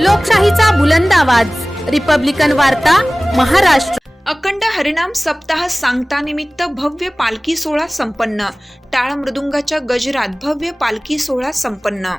लोकशाहीचा बुलंद आवाज. रिपब्लिकन वार्ता महाराष्ट्र. अखंड हरिनाम सप्ताह सांगतानिमित्त भव्य पालखी सोहळा संपन्न. टाळ मृदुंगाच्या गजरात भव्य पालखी सोहळा संपन्न.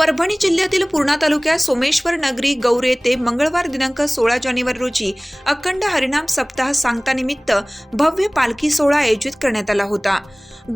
परभणी जिल्ह्यातील पूर्णा तालुक्यात सोमेश्वर नगरी गौर येथे मंगळवार दिनांक सोळा जानेवारी रोजी अखंड हरिनाम सप्ताह सांगतानिमित्त भव्य पालखी सोहळा आयोजित करण्यात आला होता.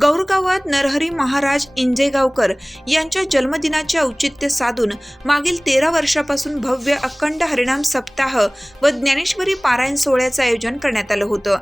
गौर गावात नरहरी महाराज इंजेगावकर यांच्या जन्मदिनाचे औचित्य साधून मागील तेरा वर्षापासून भव्य अखंड हरिनाम सप्ताह व ज्ञानेश्वरी पारायण सोहळ्याचं आयोजन करण्यात आलं होतं.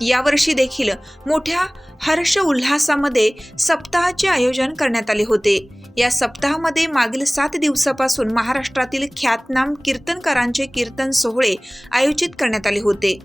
यावर्षी देखील मोठ्या हर्ष उल्हासामध्ये सप्ताहाचे आयोजन करण्यात आले होते. या सप्ताहामध्ये मागील सात दिवसापासून महाराष्ट्रातील ख्यातनाम कीर्तनकारांचे कीर्तन सोहळे आयोजित करण्यात आले होते.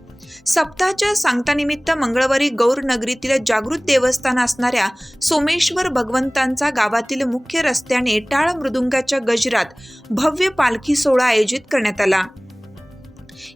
सप्ताहाच्या सांगतानिमित्त मंगळवारी गौर नगरीतील जागृत देवस्थान असणाऱ्या सोमेश्वर भगवंतांचा गावातील मुख्य रस्त्याने टाळ मृदुंगाच्या गजरात भव्य पालखी सोहळा आयोजित करण्यात आला.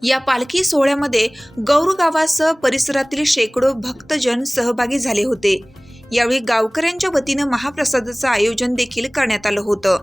या पालखी सोहळ्यामध्ये गौर गावासह परिसरातील शेकडो भक्तजन सहभागी झाले होते. यावेळी गावकऱ्यांच्या वतीनं महाप्रसादाचं आयोजन देखील करण्यात आलं होतं.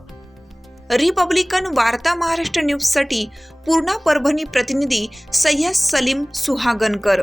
रिपब्लिकन वार्ता महाराष्ट्र न्यूजसाठी पूर्णा परभणी प्रतिनिधी सय्यद सलीम सुहागनकर